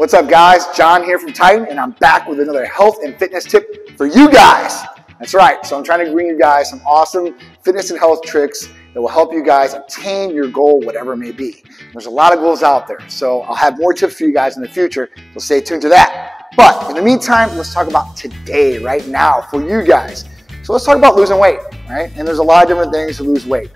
What's up, guys? John here from Titan, and I'm back with another health and fitness tip for you guys. That's right. So I'm trying to bring you guys some awesome fitness and health tricks that will help you guys obtain your goal, whatever it may be. There's a lot of goals out there, so I'll have more tips for you guys in the future, so stay tuned to that. But in the meantime, let's talk about today, right now, for you guys. So let's talk about losing weight, right? And there's a lot of different things to lose weight,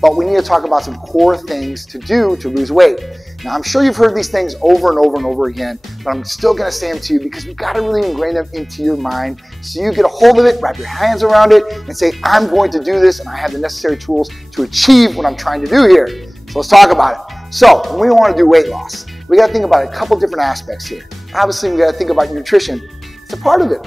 but we need to talk about some core things to do to lose weight. Now, I'm sure you've heard these things over and over and over again, but I'm still gonna say them to you because we've gotta really ingrain them into your mind so you get a hold of it, wrap your hands around it, and say, I'm going to do this and I have the necessary tools to achieve what I'm trying to do here. So let's talk about it. So, when we wanna do weight loss, we gotta think about a couple different aspects here. Obviously, we gotta think about nutrition. It's a part of it,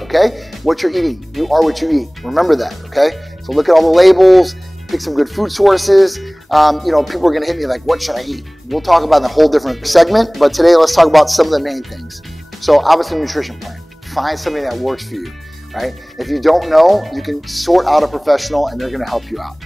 okay? What you're eating. You are what you eat. Remember that, okay? So look at all the labels, pick some good food sources. Um, you know, people are going to hit me like, what should I eat? We'll talk about the whole different segment, but today let's talk about some of the main things. So obviously nutrition plan. Find something that works for you, right? If you don't know, you can sort out a professional and they're going to help you out.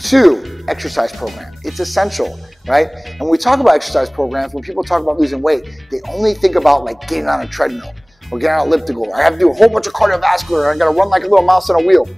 Two, exercise program. It's essential, right? And when we talk about exercise programs, when people talk about losing weight, they only think about like getting on a treadmill or getting on elliptical. I have to do a whole bunch of cardiovascular. I got to run like a little mouse on a wheel.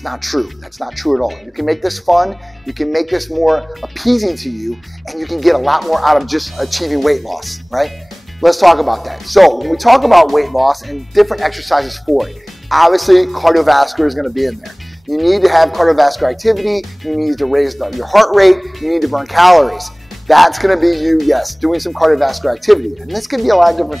It's not true. That's not true at all. You can make this fun, you can make this more appeasing to you, and you can get a lot more out of just achieving weight loss, right? Let's talk about that. So, when we talk about weight loss and different exercises for it, obviously cardiovascular is going to be in there. You need to have cardiovascular activity, you need to raise the, your heart rate, you need to burn calories. That's going to be you, yes, doing some cardiovascular activity. And this can be a lot of different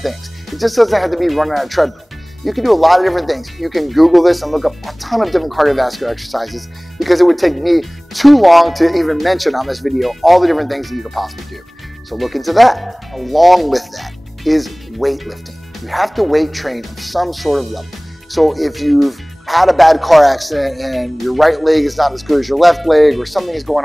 things. It just doesn't have to be running on a treadmill. You can do a lot of different things. You can Google this and look up a ton of different cardiovascular exercises because it would take me too long to even mention on this video all the different things that you could possibly do. So look into that. Along with that is weightlifting. You have to weight train on some sort of level. So if you've had a bad car accident and your right leg is not as good as your left leg or something is going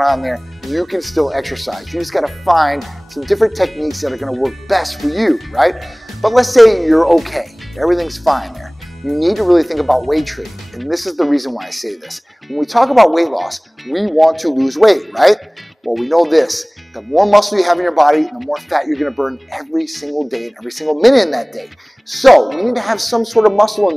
on there, you can still exercise. You just got to find some different techniques that are going to work best for you, right? But let's say you're okay Everything's fine there. You need to really think about weight training. And this is the reason why I say this. When we talk about weight loss, we want to lose weight, right? Well, we know this. The more muscle you have in your body, the more fat you're gonna burn every single day and every single minute in that day. So you need to have some sort of muscle in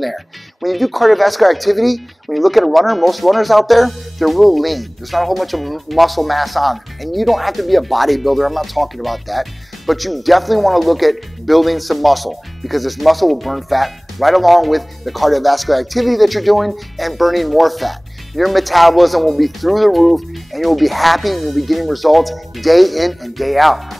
there. When you do cardiovascular activity, when you look at a runner, most runners out there, they're real lean. There's not a whole bunch of muscle mass on them. And you don't have to be a bodybuilder. I'm not talking about that but you definitely want to look at building some muscle because this muscle will burn fat right along with the cardiovascular activity that you're doing and burning more fat. Your metabolism will be through the roof and you'll be happy and you'll be getting results day in and day out, I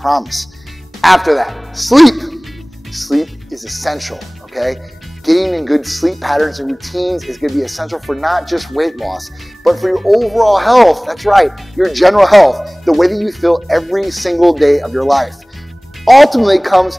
promise. After that, sleep. Sleep is essential, okay? Getting in good sleep patterns and routines is going to be essential for not just weight loss, but for your overall health. That's right, your general health, the way that you feel every single day of your life ultimately comes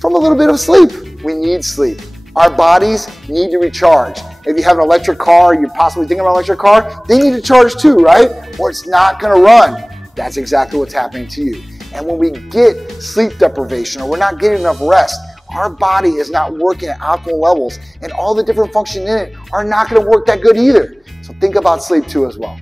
from a little bit of sleep. We need sleep. Our bodies need to recharge. If you have an electric car, you're possibly thinking about an electric car, they need to charge too, right? Or it's not gonna run. That's exactly what's happening to you. And when we get sleep deprivation or we're not getting enough rest, our body is not working at optimal levels and all the different functions in it are not gonna work that good either. So think about sleep too as well.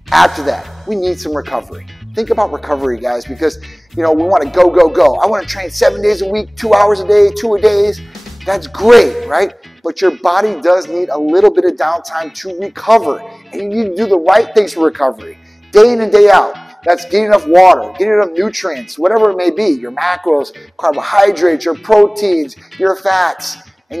After that, we need some recovery. Think about recovery, guys, because you know we want to go, go, go. I want to train seven days a week, two hours a day, two a days. That's great, right? But your body does need a little bit of downtime to recover, and you need to do the right things for recovery, day in and day out. That's getting enough water, getting enough nutrients, whatever it may be, your macros, carbohydrates, your proteins, your fats, and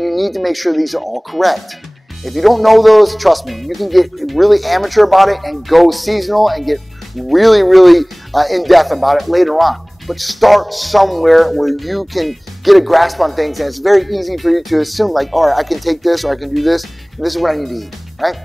you need to make sure these are all correct. If you don't know those, trust me, you can get really amateur about it and go seasonal and get really, really uh, in depth about it later on. But start somewhere where you can get a grasp on things and it's very easy for you to assume like, all right, I can take this or I can do this, and this is what I need to eat, right?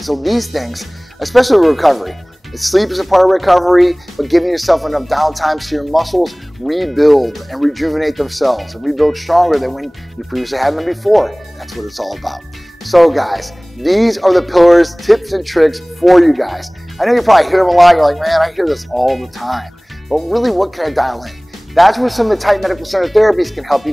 So these things, especially recovery, Sleep is a part of recovery, but giving yourself enough downtime so your muscles rebuild and rejuvenate themselves and rebuild stronger than when you previously had them before. That's what it's all about. So guys, these are the pillars, tips and tricks for you guys. I know you probably hear them a lot, you're like, man, I hear this all the time. But really, what can I dial in? That's where some of the Titan Medical Center therapies can help you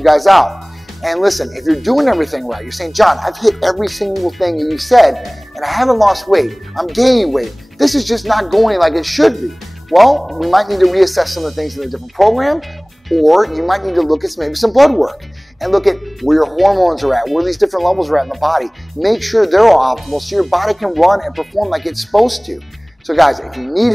guys out. And listen, if you're doing everything right, you're saying, John, I've hit every single thing that you said, and I haven't lost weight, I'm gaining weight. This is just not going like it should be. Well, we might need to reassess some of the things in a different program, or you might need to look at maybe some blood work. And look at where your hormones are at, where these different levels are at in the body. Make sure they're all optimal so your body can run and perform like it's supposed to. So, guys, if you need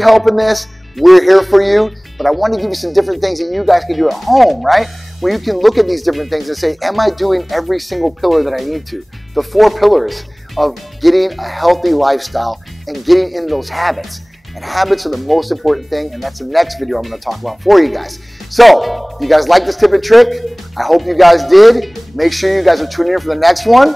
help in this, we're here for you. But I want to give you some different things that you guys can do at home, right? Where you can look at these different things and say, Am I doing every single pillar that I need to? The four pillars of getting a healthy lifestyle and getting in those habits. And habits are the most important thing, and that's the next video I'm to talk about for you guys. So, you guys like this tip and trick? I hope you guys did. Make sure you guys are tuning in for the next one.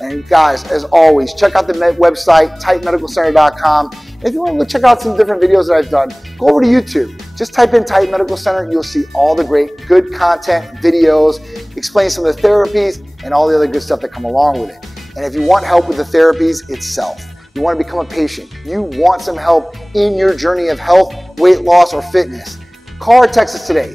And guys, as always, check out the website, titanmedicalcenter.com. If you want to go check out some different videos that I've done, go over to YouTube. Just type in Titan Medical Center. You'll see all the great, good content, videos, explain some of the therapies, and all the other good stuff that come along with it. And if you want help with the therapies itself, you want to become a patient, you want some help in your journey of health, weight loss, or fitness, call or text us today,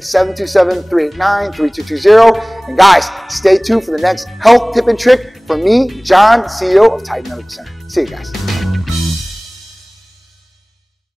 727-389-3220. And guys, stay tuned for the next health tip and trick from me, John, CEO of Titan Medical Center. See you guys.